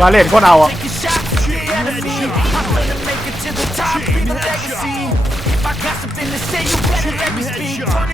บาเลนโคตรเอาอะ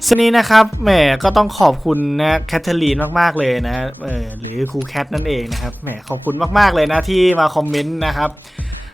สนี้นะครับแหมก็ต้องขอบคุณนะแคทเธอรีนมากๆเลยนะเออหรือครูแคทนั่นเองนะครับแหมขอบคุณมากๆเลยนะที่มาคอมเมนต์นะครับ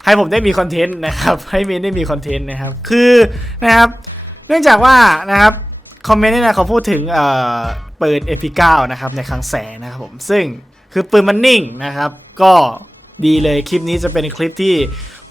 ให้ผมได้มีคอนเทนต์นะครับให้เมนได้มีคอนเทนต์นะครับคือนะครับเนื่องจากว่านะครับคอมเมนต์นี่นะเขาพูดถึงเอ่อเปืน AP9 นะครับในคลังแสงนะครับผมซึ่ง คือปืนมันนิ่งนะครับ ก็ดีเลยคลิปนี้จะเป็นคลิปที่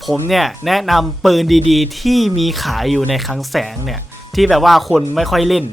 ผมเนี่ยแนะนำปืนดีๆ ที่มีขายอยู่ในคลังแสงเนี่ย ที่แบบว่าคนไม่ค่อยเล่น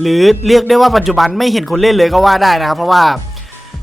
หรือเรียกได้ว่าปัจจุบันไม่เห็นคนเล่นเลยก็ว่าได้นะครับ เพราะว่า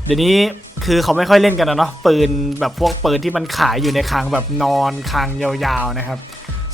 เดี๋ยวนี้คือเขาไม่ค่อยเล่นกันนะเนาะปืนแบบพวกปืนที่มันขายอยู่ในคลังแบบนอนคลังยาวๆนะครับ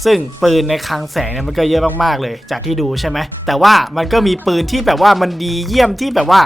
ซึ่งปืนในคลังแสงเนี่ยมันก็เยอะมากๆเลย จากที่ดูใช่ไหมแต่ว่ามันก็มีปืนที่แบบว่ามันดีเยี่ยมที่แบบว่า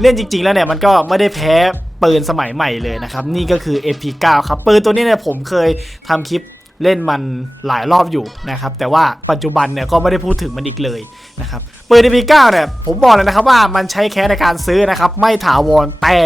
เล่นจริง ๆ แล้วเนี่ยมันก็ไม่ได้แพ้ปืนสมัยใหม่เลยนะครับ นี่ก็คือ MP9 ครับปืนตัวนี้เนี่ยผมเคยทำคลิปเล่นมันหลายรอบอยู่นะครับ แต่ว่าปัจจุบันเนี่ยก็ไม่ได้พูดถึงมันอีกเลยนะครับปืน MP9 เนี่ยผมบอกเลยนะครับว่ามันใช้แค่ในการซื้อนะครับ ไม่ถาวรแต่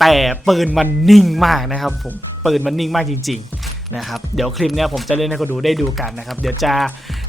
แต่ปืนมันนิ่งมากนะครับผมปืนมันนิ่งมากจริง ๆ นะครับเดี๋ยวคลิปเนี้ยผมจะเล่นให้คนดูได้ดูกันนะครับ เดี๋ยวจะ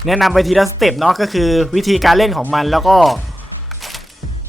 แนะนำไปทีละสเต็ปเนาะก็คือวิธีการเล่นของมันแล้วก็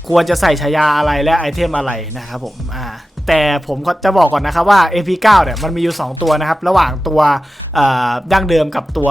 ควรจะใส่ฉายาอะไรและไอเทมอะไรนะครับผมอ่าแต่ผมก็จะบอกก่อนนะครับว่า AP9 เนี่ยมันมีอยู่ 2 ตัวนะครับ ระหว่างตัวดั้งเดิมกับตัว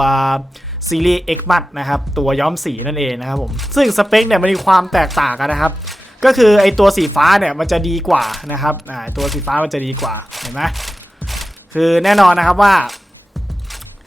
ซีรีส์ X m a x นะครับตัวย้อมสีนั่นเองนะครับผมซึ่งสเปคเนี่ยมันมีความแตกต่างกันนะครับ ก็คือไอตัวสีฟ้าเนี่ยมันจะดีกว่านะครับอ่าตัวสีฟ้ามันจะดีกว่าเห็นไหม คือแน่นอนนะครับว่า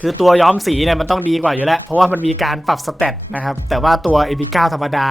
คือตัวย้อมสีเนี่ยมันต้องดีกว่าอยู่แล้ว เพราะว่ามันมีการปรับสเตตนะครับ แต่ว่าตัว AP9 ธรรมดา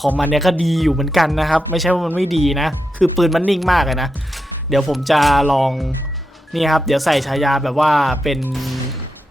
ของมันเนี่ยก็ดีอยู่เหมือนกันนะครับ ไม่ใช่ว่ามันไม่ดีนะ คือปืนมันนิ่งมากเลยนะ เดี๋ยวผมจะลองนี่ครับ เดี๋ยวใส่ฉายาแบบว่าเป็น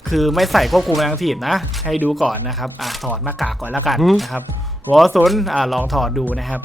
คือไม่ใส่ควบคุมแรงถีบนะ ให้ดูก่อนนะครับอะถอดหน้ากากก่อนแล้วกันนะครับหัวซุนอะลองถอดดูนะครับ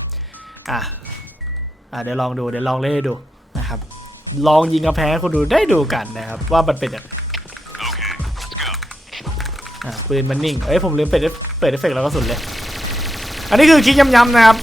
อะอะเดี๋ยวลองดูเดี๋ยวลองเล่นให้ดูนะครับ ลองยิงกระแพงให้คนดูได้ดูกันนะครับ ว่ามันเป็นยังไงอะปืนมันนิ่ง เอ้ยผมลืมเปิดเอฟเปิดเอฟเฟกต์แล้วก็สุดเลย อันนี้คือคลิกย้ำๆนะครับ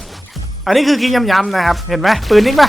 อันนี้คือคลิกย้ำๆนะครับ เห็นไหมปืนนิ่งปะ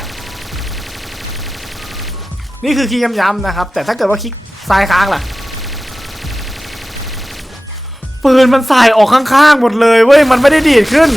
นี่คือคลิกย้ำๆนะครับ แต่ถ้าเกิดว่าคลิกซ้ายค้างล่ะ ปืนมันสายออกข้างๆหมดเลยเว้ย มันไม่ได้ดีดขึ้น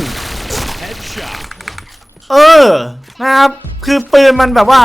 เออ นะครับ คือปืนมันแบบว่า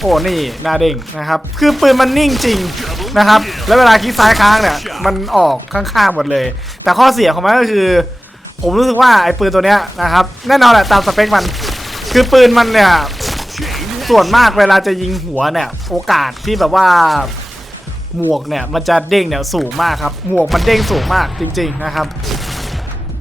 โอ้นี่หน้าเด้งนะครับ คือปืนมันนิ่งจริงนะครับ แล้วเวลาคลิกซ้ายค้างเนี่ยมันออกข้างๆหมดเลย แต่ข้อเสียของมันก็คือ ผมรู้สึกว่าไอ้ปืนตัวเนี้ยนะครับแน่นอนแหละตามสเปคมัน คือปืนมันเนี่ยส่วนมากเวลาจะยิงหัวเนี่ยโอกาสที่แบบว่าหมวกเนี่ยมันจะเด้งเนี่ยสูงมากครับหมวกมันเด้งสูงมากจริง ๆนะครับ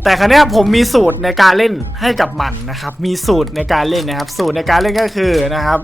แต่ครั้นี้ผมมีสูตรในการเล่นให้กับมันนะครับ มีสูตรในการเล่นนะครับ สูตรในการเล่นก็คือนะครับ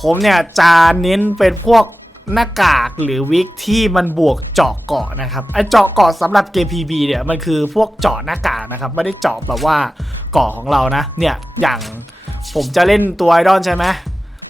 ผมเนี่ยจะเน้นเป็นพวกหน้ากากหรือวิกที่มันบวกเจาะเกาะนะครับไอเจาะเกาะสำหรับเกม PB เนี่ยมันคือพวกเจาะหน้ากากนะครับไม่ได้เจาะแบบว่าเกาะของเรานะเนี่ยอย่างผมจะเล่นตัวไอดอลใช่ไหม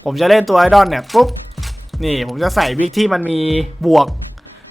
ผมจะเล่นตัวไอดอลเนี่ยปุ๊บนี่ผมจะใส่วิกที่มันมีบวก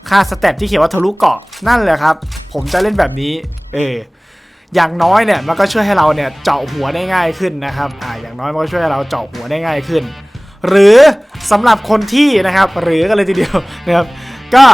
ค่าสเตตที่เขียนว่าทะลุเกาะนั่นแหละครับ ผมจะเล่นแบบนี้เอออย่างน้อยเนี่ยมันก็ช่วยให้เราเนี่ยเจาะหัวได้ง่ายขึ้นนะครับอ่าอย่างน้อยมันก็ช่วยให้เราเจาะหัวได้ง่ายขึ้น หรือสำหรับคนที่นะครับ หรือกันเลยทีเดียวนะครับ ก็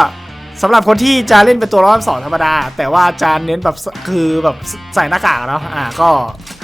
สำหรับคนที่จะเล่นเป็นตัวร้อนสองธรรมดา แต่ว่าจะเน้นแบบคือแบบใส่หน้ากากเนาะอ่าก็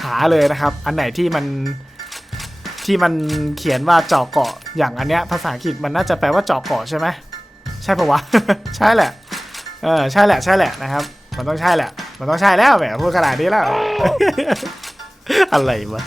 หาเลยนะครับ อันไหนที่มันที่มันเขียนว่าเจาะเกาะอย่างอันเนี้ยภาษาอังกฤษมันน่าจะแปลว่าเจาะเกาะใช่ไหมใช่ปะวะ ใช่แหละเออใช่แหละใช่แหละนะครับ มันต้องใช่แหละ มันต้องใช่แล้วแหมพูดขนาดนี้แล้วอะไรวะ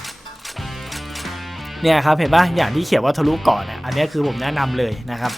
เนี่ยครับเห็นปะอย่างที่เขียนว่าทะลุเกาะเนี่ยอันนี้คือผมแนะนำเลยนะครับ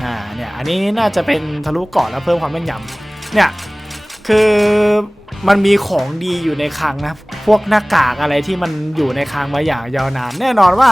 อ่าเนี่ยอันนี้น่าจะเป็นทะลุเกาะแล้วเพิ่มความแม่นยำเนี่ยคือมันมีของดีอยู่ในคลังนะพวกหน้ากากอะไรที่มันอยู่ในคลังมาอย่างยาวนานแน่นอนว่า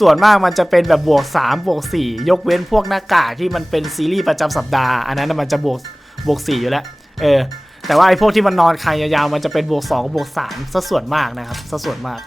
ส่วนมากมันจะเป็นแบบบวก3บวก4ยกเว้นพวกหน้ากากที่มันเป็นซีรีส์ประจำสัปดาห์อันนั้นมันจะบวกบวก4อยู่แล้วเออแต่ว่าไอ้พวกที่มันนอนคลังยาวๆมันจะเป็นบวก2บวก3ซะส่วนมากนะครับซะส่วนมาก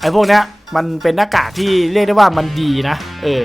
ไอ้พวกเนี้ยมันเป็นหน้ากากที่เรียกได้ว่ามันดีนะ เออ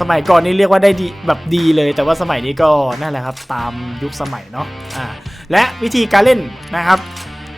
สมัยก่อนนี่เรียกว่าได้ดีแบบดีเลย แต่ว่าสมัยนี้ก็นั่นแหละครับ ตามยุคสมัยเนาะอ่าและวิธีการเล่นนะครับ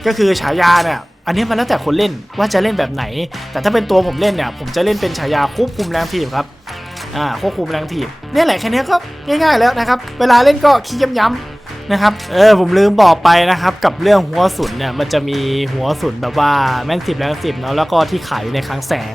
ก็คือฉายาเนี่ยอันนี้มันแล้วแต่คนเล่นว่าจะเล่นแบบไหน แต่ถ้าเป็นตัวผมเล่นเนี่ย ผมจะเล่นเป็นฉายาควบคุมแรงถีบครับอ่าควบคุมแรงถีบเนี่ยแหละแค่นี้ก็ง่ายๆแล้วนะครับ เวลาเล่นก็ขี้ย้ำๆ นะครับ เออผมลืมบอกไปนะครับ กับเรื่องหัวสุนเนี่ยมันจะมีหัวสุนแบบว่าแม่นสิบแรงสิบเนาะแล้วก็ที่ขายในคลังแสง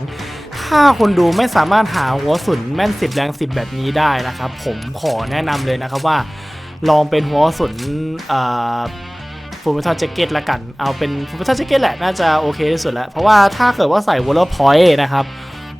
ถ้าคนดูไม่สามารถหาหัวสุนแม่นสิบแรงสิบแบบนี้ได้นะครับ ผมขอแนะนำเลยนะครับว่า ลองเป็นหัวสุนอ่าฟูลเมทัลแจ็คเก็ตละกัน เอาเป็นฟูลเมทัลแจ็คเก็ตแหละน่าจะโอเคที่สุดแล้ว เพราะว่าถ้าเกิดว่าใส่วอลเลอร์พอยต์นะครับ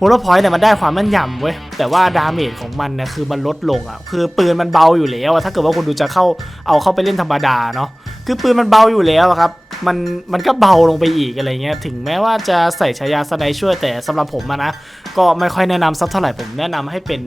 วอลเลอร์พอยต์เนี่ยมันได้ความแม่นยำเว้ยแต่ว่าดาเมจของมันเนี่ยคือมันลดลงอะคือปืนมันเบาอยู่แล้วถ้าเกิดว่าคุณดูจะเข้าเอาเข้าไปเล่นธรรมดาเนาะคือปืนมันเบาอยู่แล้วครับมันมันก็เบาลงไปอีกอะไรเงี้ยถึงแม้ว่าจะใส่ฉายาสไนช่วยแต่สำหรับผมอะนะก็ไม่ค่อยแนะนำสักเท่าไหร่ผมแนะนำให้เป็น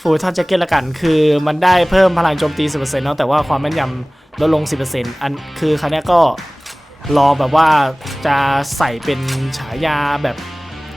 ฟูลทันแจ็คเก็ตละกัน คือมันได้เพิ่มพลังโจมตี 10%เนาะแต่ว่าความแม่นยำลดลง 10%อันคือครั้งนี้ยก็รอแบบว่าจะใส่เป็นฉายาแบบ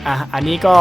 อะอันนี้ก็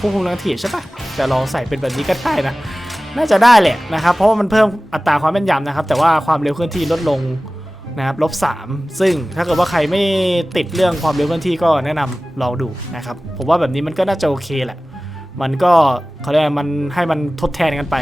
ควบคุมแรงถีบใช่ปะจะลองใส่เป็นแบบนี้ก็ได้นะ น่าจะได้แหละนะครับ เพราะว่ามันเพิ่มอัตราความแม่นยำนะครับ แต่ว่าความเร็วเคลื่อนที่ลดลงนะครับลบ3ซึ่งถ้าเกิดว่าใครไม่ติดเรื่องความเร็วเคลื่อนที่ก็แนะนำลองดูนะครับ ผมว่าแบบนี้มันก็น่าจะโอเคแหละ มันก็เขาเรียกมันให้มันทดแทนกันไป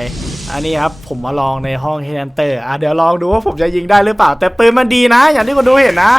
อันนี้ครับผมมาลองในห้องเฮนเตอร์อะเดี๋ยวลองดูว่าผมจะยิงได้หรือเปล่า แต่ปืนมันดีนะ อย่างที่คนดูเห็นนะ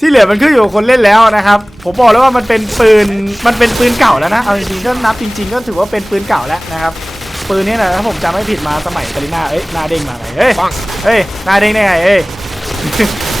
ที่เหลือมันขึ้นอยู่กับคนเล่นแล้วนะครับ ผมบอกแล้วว่ามันเป็นปืนมันเป็นปืนเก่าแล้วนะเอาจริงๆก็นับจริง ๆ ก็ถือว่าเป็นปืนเก่าแล้วนะครับปืนนี้นะถ้าผมจำไม่ผิดมาสมัยกาลิน่าเอ้ยหน้าเด้งมาไหนเฮ้ยเฮ้ยหน้าเด้งได้ไงเอ้ย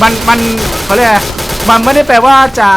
มันมันเขาเรียกอะไรมันไม่ได้แปลว่าจะ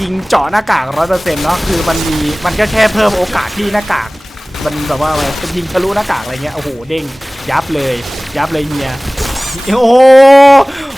ยิงเจาะหน้ากากร้อยเปอร์เซ็นต์เนาะคือมันมีมันก็แค่เพิ่มโอกาสที่หน้ากาก มันแบบว่าอะไรเป็นยิงทะลุหน้ากากอะไรเงี้ยโอ้โหเด้งยับเลย ยับเลยเฮีย โอ้โห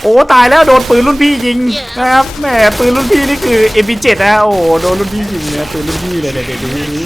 โอ้ตายแล้วโดนปืนรุ่นพี่ยิงนะครับแหมปืนรุ่นพี่นี่คือ MP7 นะโอ้โหโดนรุ่นพี่ยิงเนี่ยปืนรุ่นพี่เลยเดี๋ยวเดี๋ยวดูนี่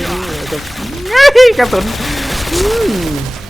กระสุนอืม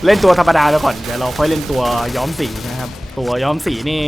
เล่นตัวธรรมดาไปก่อนเดี๋ยวเราค่อยเล่นตัวย้อมสีนะครับ ตัวย้อมสีนี่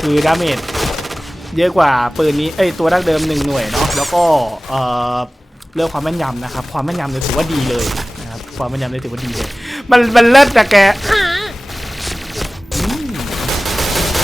คือดาเมจเยอะกว่าปืนนี้เอ้ยตัวดักเดิมหนึ่งหน่วยเนาะแล้วก็เอ่อเรื่องความแม่นยำนะครับ ความแม่นยำเนี่ยถือว่าดีเลยนะครับความแม่นยำเนี่ยถือว่าดีเลย มันมันเลิศแต่แกอืม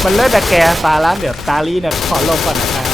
มันเลิศแต่แกฟาแล้วเดี๋ยวตาลีเนี่ยขอลงก่อนนะครับ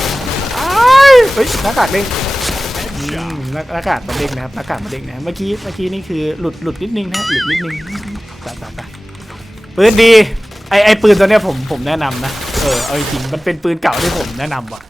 อ้ายเฮ้ยหน้ากากเด้งอืมหน้าหน้ากากมันเด้งนะครับหน้ากากมันเด้งนะเมื่อกี้เมื่อกี้นี่คือหลุดหลุดนิดนึงนะหลุดนิดนึงไปไปไปปืนดีไอไอปืนตัวเนี้ยผมผมแนะนำนะเออเอาจริงๆมันเป็นปืนเก่าที่ผมแนะนำว่ะ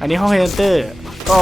อันนี้ห้องเฮนเตอร์ก็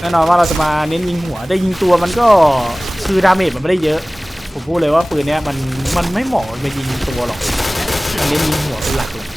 แน่นอนว่าเราจะมาเน้นยิงหัวแต่ยิงตัวมันก็คือดาเมจมันไม่ได้เยอะ ผมพูดเลยว่าปืนเนี้ยมันมันไม่เหมาะไปยิงตัวหรอกมัน เน้นยิงหัวเป็นหลักเลย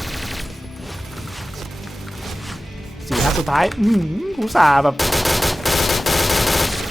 สี่นัดสุดท้าย อืมอุตส่าห์แบบ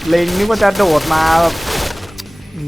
เล็งนึกว่าจะโดดมาแบบอื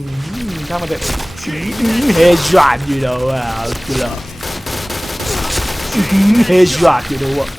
มถ้ามันเด็ดเฮช็อตอยู่แล้วอะกูเหรอเฮช็อตอยู่แล้วอะ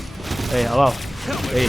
เฮ้ยเอาเปล่าเฮ้ย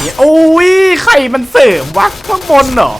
เนี่ยโอ้ยไข่มันเสริมวะข้างบนเหรอ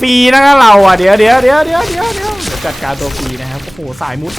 ฟรีนะเราอะเดี๋ยวเดี๋ยวเดี๋ยวเดี๋ยวเดี๋ยวเดี๋ยวเดี๋ยวจัดการตัวฟรีนะครับโอ้โหสายมุด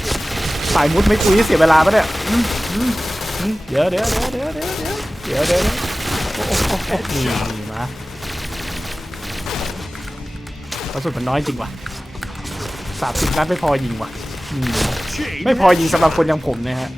สายมุดไม่คุยเสียเวลาปะเนี่ยเดี๋ยวเดี๋ยวเดี๋ยวเดี๋ยวเดี๋ยวเดี๋ยวเดี๋ยวนี่มาประสุดมันน้อยจริงวะสามสิบนัดไม่พอยิงว่ะไม่พอยิงสำหรับคนอย่างผมนะฮะ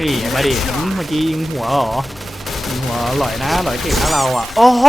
นี่มาดิเมื่อกี้ยิงหัวหรอยิงหัวลอยนะลอยเก่งนะเราอะโอ้โห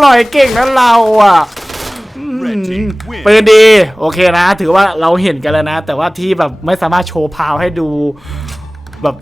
หลอยเก่งนะเราอะ ปืนดีโอเคนะ ถือว่าเราเห็นกันแล้วนะ แต่ว่าที่แบบไม่สามารถโชว์พาวให้ดู แบบ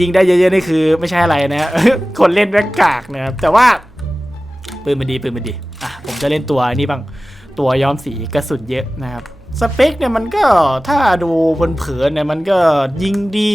ยิงได้เยอะๆนี่คือ ไม่ใช่อะไรนะ คนเล่นแม่งกากนะครับแต่ว่าปืนมันดีปืนมันดีอะผมจะเล่นตัวนี้บ้างตัวย้อมสีกระสุนเยอะนะครับสเปคเนี่ยมันก็ถ้าดูบนเผินเนี่ยมันก็ยิงดี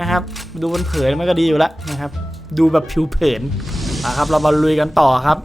นะครับ ดูบนเผินมันก็ดีอยู่แล้วนะครับ ดูแบบผิวเผินอะครับ เรามาลุยกันต่อครับ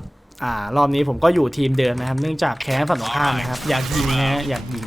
อ่ารอบนี้ผมก็อยู่ทีมเดิมนะครับ เนื่องจากแค้นฝั่งตรงข้ามนะครับ อยากยิงนะฮะอยากยิง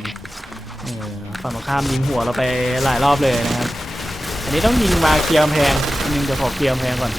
เออฝั่งตรงข้ามยิงหัวเราไปหลายรอบเลยนะครับ อันนี้ต้องยิงมาเคลียร์แพงอันนึงจะขอเคลียร์แพงก่อน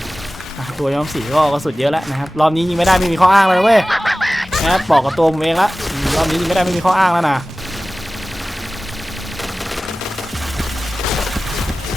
อตัวย้อมสีก็กระสุนเยอะแล้วนะครับ รอบนี้ยิงไม่ได้ไม่มีข้ออ้างเลยนะเว้ยนะครับอกกับตัวผมเองละรอบนี้ยิงไม่ได้ไม่มีข้ออ้างแล้วนะ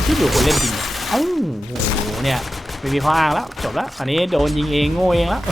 ที่อยู่คนเล่นจริงเอ้าโอ้โหเนี่ยไม่มีข้ออ้างแล้วจบแล้ว อันนี้โดนยิงเองโง่เองแล้ว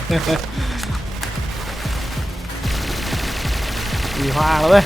มีข้างล่างแล้วเว้ย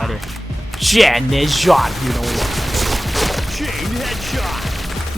มาดิเจนเนชั่นอยู่นะวะ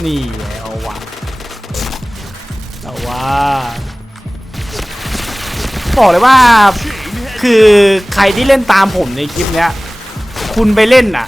นี่แหละเอาวะแต่ว่าบอกเลยว่าคือใครที่เล่นตามผมในคลิปเนี้ย คุณไปเล่นอะ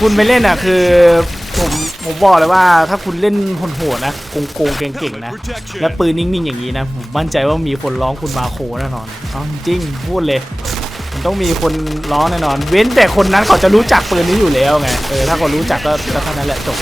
คุณไปเล่นอะ คือผม ผมบอกเลยว่าถ้าคุณเล่นโหดๆนะโกงๆเก่งๆนะ และปืนนิ่งๆอย่างนี้นะ ผมมั่นใจว่ามีคนร้องคุณมาโคแน่นอนเอาจริงพูดเลยมันต้องมีคนร้องแน่นอน เว้นแต่คนนั้นเขาจะรู้จักปืนนี้อยู่แล้วไงเออถ้าเขารู้จักก็ก็เท่านั้นแหละจบ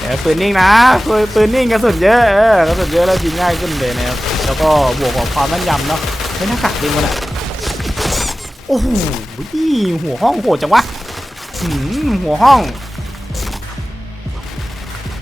แต่ปืนนิ่งนะปืนปืนนิ่งกระสุนเยอะเออกระสุนเยอะแล้วยิงง่ายขึ้นเลยนะครับแล้วก็บวกกับความแม่นยำเนาะไม่น้ากากดิงมันอะโอ้โหหัวห้องโหดจังวะหืม หัวห้อง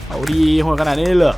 เอาดีโหดขนาดนี้เลยเหรอ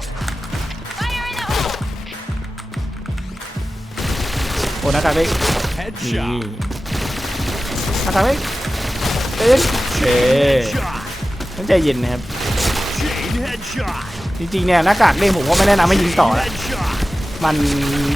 โอ้หน้ากากดิงนี่หน้ากากดิงเอ๊ะเอ๊ะ Headshot. ต้องใจเย็นนะครับ จริงๆเนี่ยหน้ากากเด้ผมก็ไม่แนะนำให้ยิงต่อแล้วมัน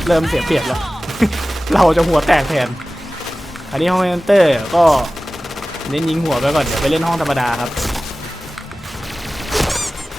เริ่มเสียเปรียบแล้ว เราจะหัวแตกแทน อันนี้ห้องเอนเตอร์ก็ เน้นยิงหัวไปก่อนเดี๋ยวไปเล่นห้องธรรมดาครับ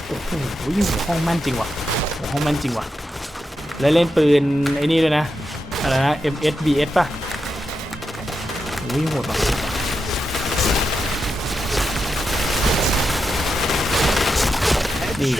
โอ้โหยิงหัวห้องแม่นจริงว่ะหัวห้องแม่นจริงว่ะแล้วเล่นปืนไอ้นี่ด้วยนะอะไรนะ MSBS ป่ะโอ้ยโหดว่ะนี่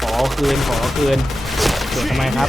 ขอคืนขอคืนเกิดทำไมครับ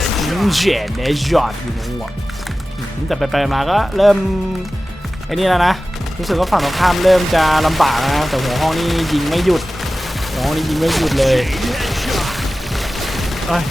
เจนเดจอดอยู่ในหัวแต่ไปไปมาก็เริ่มไอ้นี่แล้วนะ รู้สึกว่าฝั่งตรงข้ามเริ่มจะลำบากนะแต่หัวห้องนี่ยิงไม่หยุดหัวห้องนี่ยิงไม่หยุดเลยเอ้ย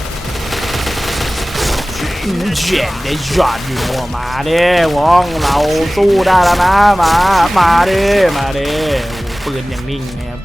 เจ headshot. นเดจอดอยู่หัวมาเด้วองเราสู้ได้แล้วนะมามาเด้มาเด้อปืนอย่างนิ่งนะครับ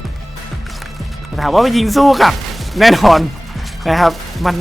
ถามว่าไปยิงสู้กับแน่นอนนะครับ มัน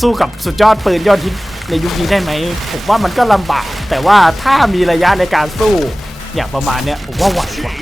สู้กับสุดยอดปืนยอดฮิตในยุคนี้ได้ไหมผมว่ามันก็ลำบาก แต่ว่าถ้ามีระยะในการสู้ อย่างประมาณเนี้ยผมว่าไหวว่ะ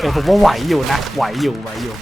เออผมว่าไหวอยู่นะ ไหวอยู่ไหวอยู่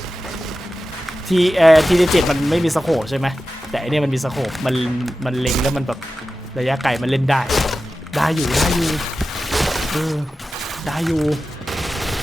ทีเอ่อทีเจ็ดมันไม่มีสโคปใช่ไหมแต่อันเนี้ยมันมีสโคปมันมันเล็งแล้วมันแบบระยะไกลมันเล่นได้ ได้อยู่ได้อยู่เออได้อยู่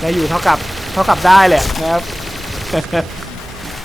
ได้อยู่เท่ากับเท่ากับได้แหละนะครับ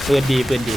ปืนดีปืนดี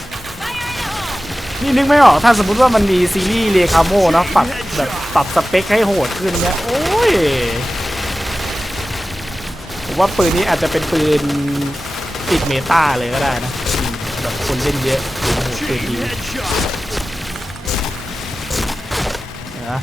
นี่นึกไม่ออกถ้าสมมติว่ามันมีซีรีส์เรคาโมเนาะปรับแบบปรับสเปคให้โหดขึ้นเนี้ยโอ้ย ผมว่าปืนนี้อาจจะเป็นปืนติดเมตาเลยก็ได้นะแบบคนเล่นเยอะโอ้โหปืนดีนะ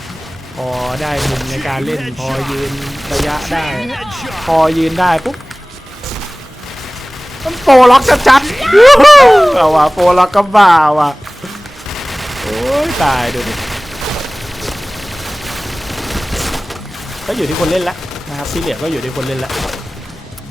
พอได้มุมในการเล่นพอยืนระยะได้ พอยืนได้ปุ๊บมันโปรล็อกจัดๆเอาว่ะโปรล็อกก็บ้าว่ะโอ้ยตายดูดิก็อยู่ที่คนเล่นแล้วนะครับที่เหลือก็อยู่ที่คนเล่นแล้ว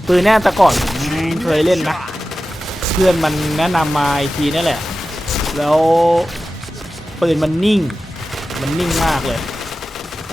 ปืนแน่แต่ก่อนผมเคยเล่นนะ เพื่อนมันแนะนำมาอีกทีนั่นแหละ แล้วปืนมันนิ่ง มันนิ่งมากเลย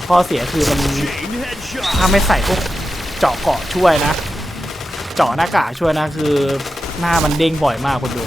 ข้อเสียคือมันถ้าไม่ใส่พวกเจาะเกาะช่วยนะ เจาะหน้ากากช่วยนะคือหน้ามันเด้งบ่อยมากคุณดู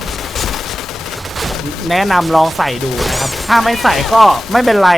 แนะนำลองใส่ดูนะครับ ถ้าไม่ใส่ก็ไม่เป็นไร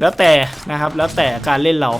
แล้วแต่นะครับ แล้วแต่การเล่นเรา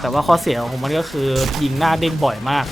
แต่ว่าข้อเสียของมันก็คือยิงหน้าเด้งบ่อยมาก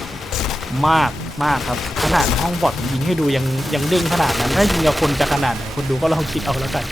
มากมากครับขนาดห้องบอทผมยิงให้ดูยังยังเด้งขนาดนั้นถ้ายิงกับคนจะขนาดไหนคุณดูก็ลองคิดเอาแล้วกัน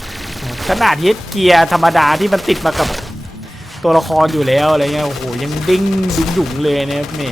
ขนาดเฮดเกียร์ธรรมดาที่มันติดมากับตัวละครอยู่แล้วอะไรเงี้ยโอ้โหยังดิ้งดุงดุงเลยนะครับแหม่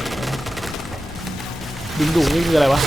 ดุงดุงนี่คืออะไรวะ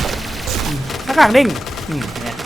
หน้ากากเด้งอืมเนี่ย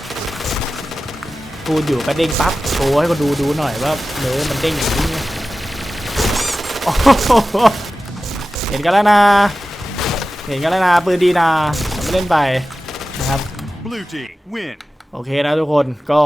พูดอยู่ก็เด้งปั๊บโชว์ให้ก็ดูดูหน่อยว่าเนื้อมันเด้งอย่างนี้ เห็นกันแล้วนะ เห็นกันแล้วนะปืนดีนะทำไม่เล่นไปนะครับ Blue team win. โอเคนะทุกคนก็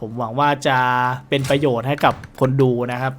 ผมหวังว่าจะเป็นประโยชน์ให้กับคนดูนะครับ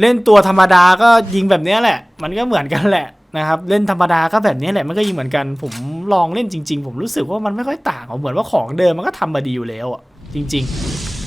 เล่นตัวธรรมดาก็ยิงแบบเนี้ยแหละ มันก็เหมือนกันแหละนะครับเล่นธรรมดาก็แบบเนี้ยแหละมันก็ยิงเหมือนกัน ผมลองเล่นจริง ๆ ผมรู้สึกว่ามันไม่ค่อยต่างเหมือนว่าของเดิมมันก็ทำมาดีอยู่แล้วอะจริง ๆ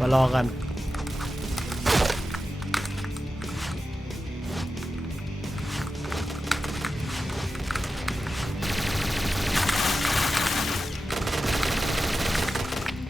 มาลองกัน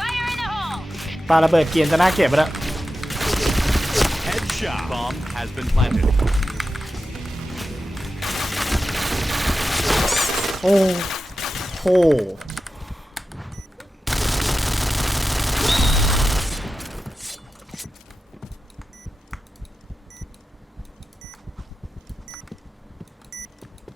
Fire in the hole! ปาระเบิดเกียร์จะน่าเก็บไปแล้ว Headshot. Bomb has been planted. โอ้โห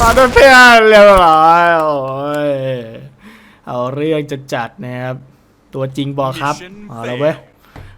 ตอนนั้นเพื่อนเรียบร้อยโอ้ยเอาเรื่องจะจัดนะครับ ตัวจริงบอกครับเอาแล้วเว้ย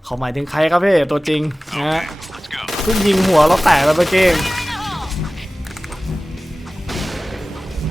เขาหมายถึงใครครับพี่ตัวจริงนะฮะ Let's go. เพิ่งยิงหัวเราแตกไปเมื่อกี้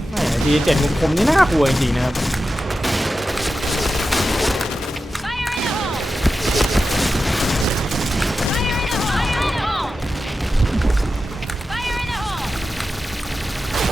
แหมทีเจ็ดคมๆนี่น่ากลัวจริงๆนะครับ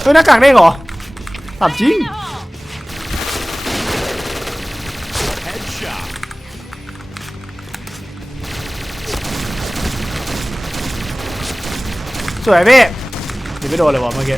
ฮ้ยหน้ากากได้เหรอถามจริงสวยพี่ยิงไม่โดนเลยวะเมื่อกี้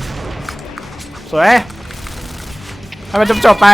สวยให้มันจบจบไป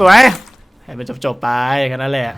สวยให้มันจบจบไปแค่นั้นแหละ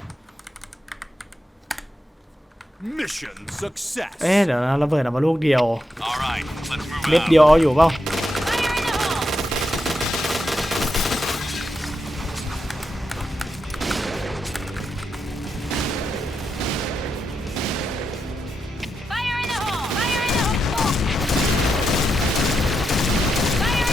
Mission success. เอ๊ะเดี๋ยวนะระเบิดออกมาลูกเดียว All right, let's move เม็ด out. เดียวเอาอยู่เปล่า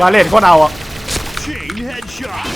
บาเลนโคตรเอาอะ Chain headshot.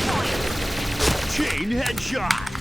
Chain headshot.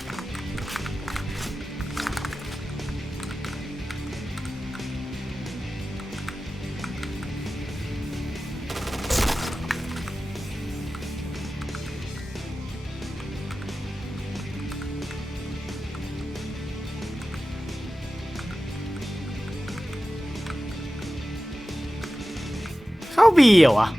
าบีเหรอวะ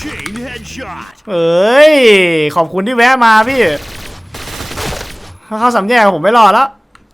Chain headshot. เอ้ย ขอบคุณที่แวะมาพี่ ถ้าเข้าสามแยกผมไม่รอดแล้ว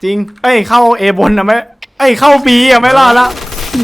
จริง เอ้ย เข้าเอบนนะไม่ เอ้ย เข้าบีอะไม่รอดแล้วหื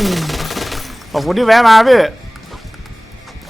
มขอบคุณที่แวะมาพี่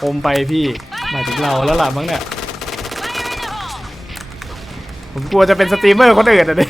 คมไปพี่หมายถึงเราแล้วล่ะมั้งเนี่ย Fire in the hole! ผมกลัวจะเป็นสตรีมเมอร์คนอื่นอะดิ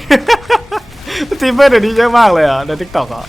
สตรีมเมอร์เดี๋ยวนี้เยอะมากเลยอะในทิกตอกอะ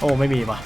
โอ้ไม่มีว่ะ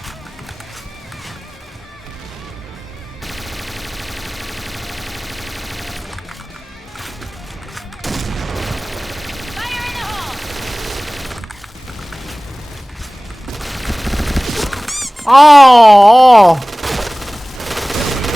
อ๋อ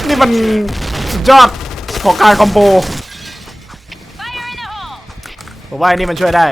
นี่มันสุดยอดของการคอมโบผมว่าอ้นี่มันช่วยได้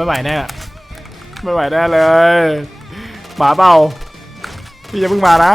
ไม่ไหวแน่ไม่ไหวแน่เลยหมาเบาพี่อย่าเพิ่งมานะ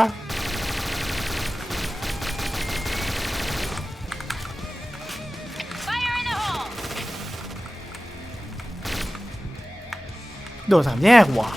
โดดสามแยกว่ะ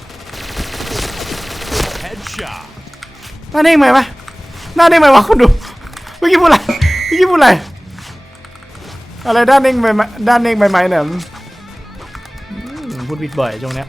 หน้าเด้งไหมวะหน้าเด้งไหมวะคุณดูเมื่อกี้พูดอะไรเมื่อกี้พูดอะไรอะไรด้านเด้งใบไม้ด้านเด้งใบไหมเนี่ย พูดผิดบ่อยช่วงเนี้ย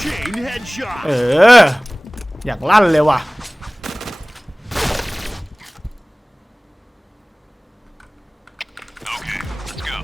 Chain headshot. เออ อยากลั่นเลยว่ะ Okay, let's go.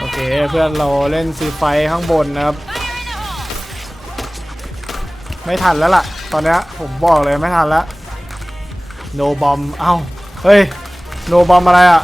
โอเคเพื่อนเราเล่นซีไฟข้างบนนะครับ ไม่ทันแล้วล่ะ ตอนนี้ผมบอกเลยไม่ทันแล้วโนบอมเอ้าเฮ้ยโนบอมอะไรอะ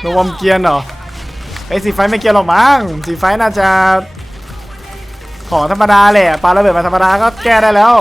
โนบอมเกียร์เหรอไอ้สีไฟไม่เกียร์หรอกมั้งสีไฟน่าจะ ของธรรมดาแหละปาระเบิดมาธรรมดาก็แก้ได้แล้ว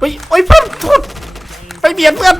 เฮ้ยโอ้ยเพื่อนโทษไปเบียดเพื่อน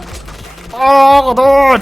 อ๋ขอโทษ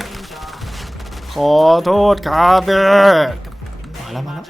ขอโทษครับเพื่อนมาแล้วมาแล้ว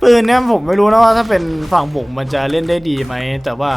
ปืนเนี่ยผมไม่รู้นะว่าถ้าเป็นฝั่งบุกมันจะเล่นได้ดีไหมแต่ว่า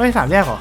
ไม่สามแยกเหรอ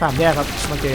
สามแยกครับเมื่อกี้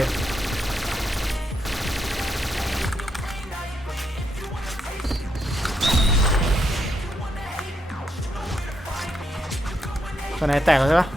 ตัวไหนแตกแล้วใช่ปะ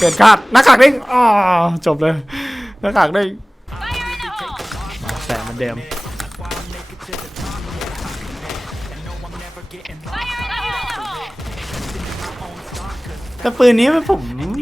เกิดคาดหน้ากากเด้งอ๋อจบเลยหน้ากากเด้ง Fire in the hole! อ๋อแตกเหมือนเดิม แต่ปืนนี้ผม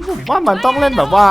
ผมว่ามันต้องเล่นแบบว่า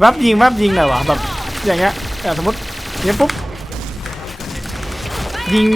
แวบยิงแวบยิงหน่อยวะแบบอย่างเงี้ยอย่สมมติเนี้ยปุ๊บยิง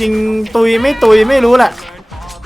ยิงตุยไม่ตุยไม่รู้แหละ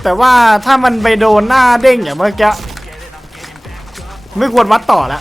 แต่ว่าถ้ามันไปโดนหน้าเด้งอย่างเมื่อกี้ไม่ควรวัดต่อละ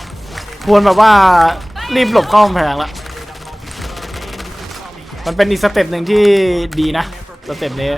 ควรแบบว่ารีบหลบเข้ากำแพงละมันเป็นอีกสเต็ปหนึ่งที่ดีนะสเต็ปนี้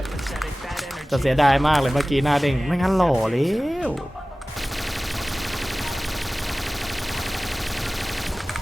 จะเสียดายมากเลยเมื่อกี้หน้าเด้งไม่งั้นหล่อแล้ว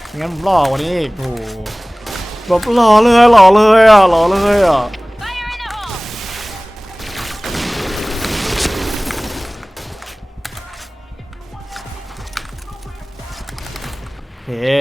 ไม่งั้นผมหล่อกว่านี้อีกโอ้โหแบบหล่อเลยหล่อเลยอะหล่อเลยอะเฮ้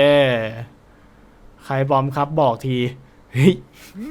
ใครบอมครับบอกทีเฮ้ย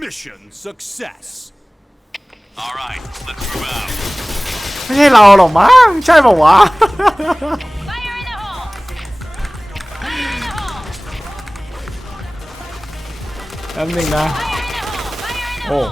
Mission success. All right, let's move out. ไม่ใช่เราหรอกมั้งใช่ป่าวะ Fire in the hole! Fire in the hole! แป๊บนึงนะ Fire in the hole! Fire in the โอ้ hole!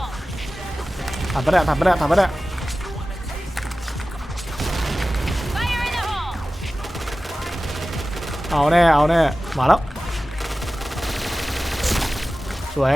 ถามไปได้ถามไปได้ถามไปได้ Fire in the hole! เอาแน่ เอาแน่ มาแล้ว สวย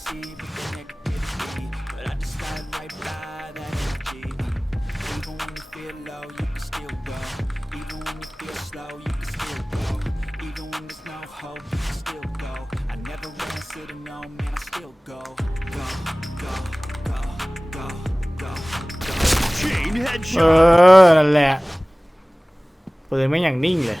นไม่อย่างนิ่งเลย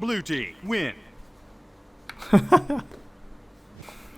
Blue team win.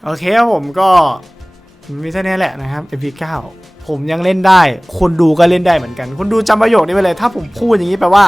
โอเคครับผมก็มีเท่านี้แหละนะครับ MP9 ผมยังเล่นได้ คนดูก็เล่นได้เหมือนกัน คนดูจำประโยคนี้ไปเลย ถ้าผมพูดอย่างนี้แปลว่า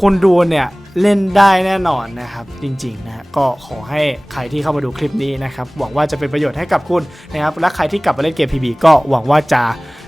คนดูเนี่ยเล่นได้แน่นอนนะครับ จริงๆนะฮะก็ขอให้ใครที่เข้ามาดูคลิปนี้นะครับ หวังว่าจะเป็นประโยชน์ให้กับคุณนะครับ และใครที่กลับมาเล่นเกม PB ก็หวังว่าจะ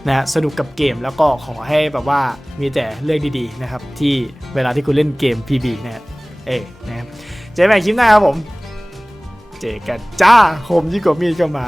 นะฮะสนุกกับเกมแล้วก็ขอให้แบบว่ามีแต่เรื่องดีๆนะครับที่เวลาที่คุณเล่นเกม PB นะฮะเอ๊นะครับเจอกันใหม่คลิปหน้าครับผม เจอกันจ้าโฮมยี่กว่ามีดก็มา